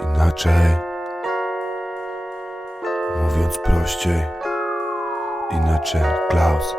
Inaczej, mówiąc prościej, inaczej, Klaus.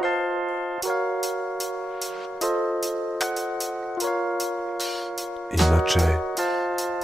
Inaczej,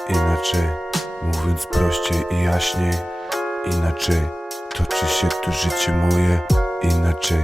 inaczej, mówiąc prościej i jaśniej, inaczej, toczy się tu życie moje, inaczej,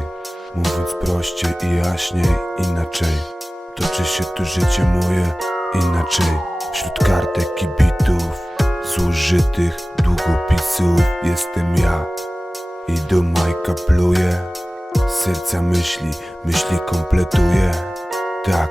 mówiąc prościej i jaśniej, inaczej, toczy się tu życie moje, inaczej, wśród kartek i bitów, zużytych długopisów jestem ja. I do Majka pluję, serca myśli, myśli kompletuję, tak,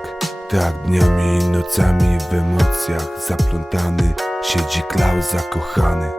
tak dniami i nocami w emocjach zaplątany siedzi Klaus zakochany.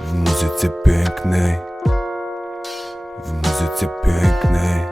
W muzyce pięknej, w muzyce pięknej,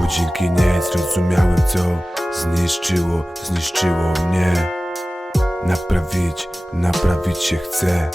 bo dzięki niej zrozumiałem co zniszczyło, zniszczyło mnie. Naprawić, naprawić się chcę,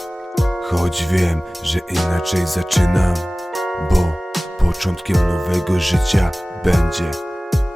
choć wiem, że inaczej zaczynam, bo początkiem nowego życia będzie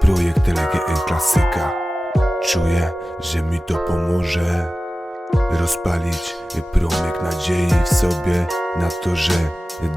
projekt LGN Klasyka. Czuję, że mi to pomoże rozpalić promyk nadziei w sobie na to, że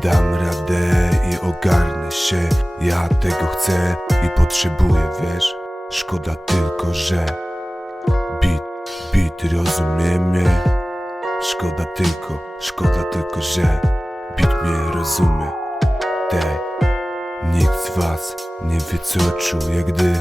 dam radę i ogarnę się. Ja tego chcę i potrzebuję, wiesz. Szkoda tylko, że Beat, beat rozumie mnie Szkoda tylko, szkoda tylko, że beat mnie rozumie. Te, nikt z was nie wie co czuję, gdy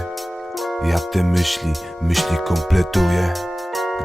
Ja te myśli, myśli kompletuję.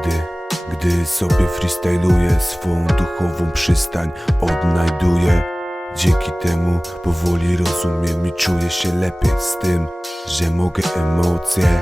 Gdy, gdy sobie freestyluję swą duchową przystań Odnajduję Dzięki temu powoli rozumiem i czuję się lepiej z tym, że mogę emocje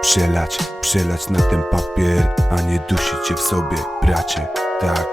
Przelać, przelać na ten papier, a nie dusić się w sobie, bracie, tak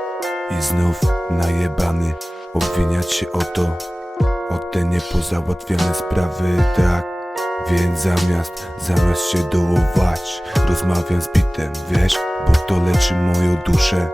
I znów najebany, obwiniać się o to O te niepozałatwiane sprawy, tak. Więc zamiast, zamiast się dołować Rozmawiam z bitem, wiesz, bo to leczy moją duszę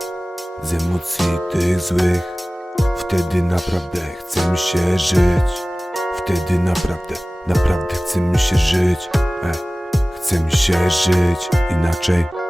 Z emocji tych złych Wtedy naprawdę chce mi się żyć Wtedy naprawdę, naprawdę chce mi się żyć Ej. Chce mi się żyć inaczej